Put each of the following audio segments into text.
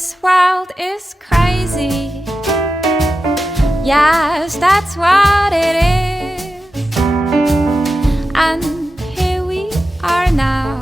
This world is crazy. Yes, that's what it is. And here we are now,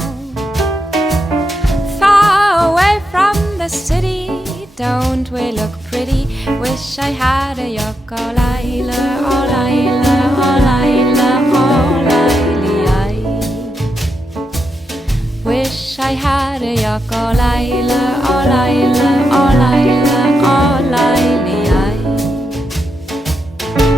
far away from the city. Don't we look pretty? Wish I had a Yoko Laila, oh Laila, oh Laila,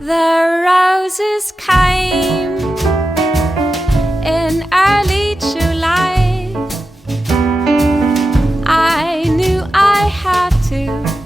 The roses came in early July. I knew I had to.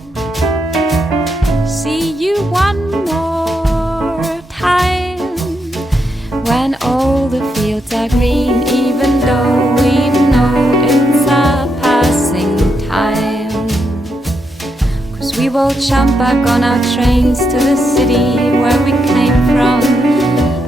Will jump back on our trains to the city where we came from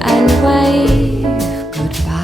and wave goodbye.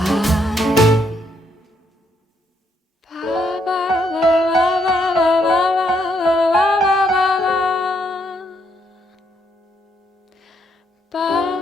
Ba,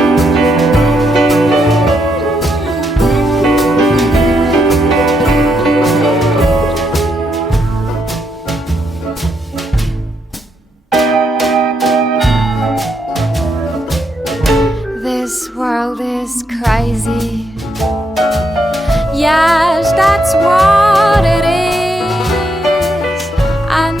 Yes, that's what it is. And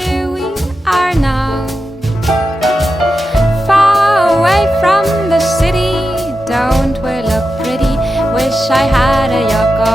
here we are now, far away from the city. Don't we look pretty? Wish I had a Yoko